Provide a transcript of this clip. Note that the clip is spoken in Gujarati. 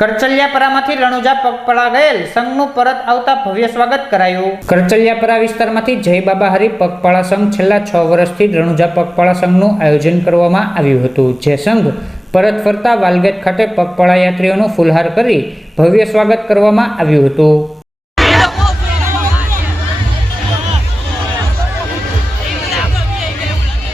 કરચલિયાપરામાંથી રણુજા પગપળા ગયેલ સંઘનું પરત આવતા ભવ્ય સ્વાગત કરાયું. કરચલિયાપરા વિસ્તારમાંથી જય બાબા હરિ પગપાળા સંઘ છેલ્લા છ વર્ષથી રણુજા પગપાળા સંઘનું આયોજન કરવામાં આવ્યું હતું, જે સંઘ પરત ફરતા વાલગેટ ખાતે પગપાળા યાત્રીઓનું ફુલહાર કરી ભવ્ય સ્વાગત કરવામાં આવ્યું હતું.